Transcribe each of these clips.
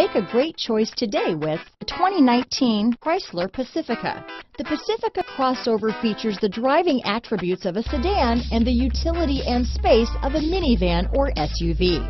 Make a great choice today with the 2019 Chrysler Pacifica. The Pacifica crossover features the driving attributes of a sedan and the utility and space of a minivan or SUV.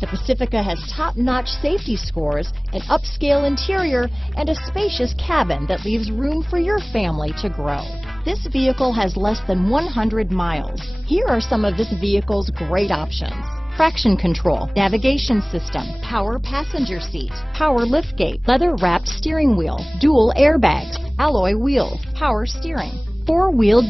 The Pacifica has top-notch safety scores, an upscale interior, and a spacious cabin that leaves room for your family to grow. This vehicle has less than 100 miles. Here are some of this vehicle's great options traction control, navigation system, power passenger seat, power liftgate, leather wrapped steering wheel, dual airbags, alloy wheels, power steering, four-wheel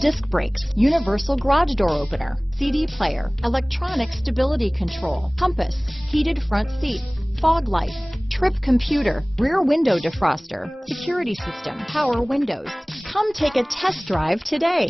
disc brakes, universal garage door opener, CD player, electronic stability control, compass, heated front seats, fog lights, trip computer, rear window defroster, security system, power windows. Come take a test drive today.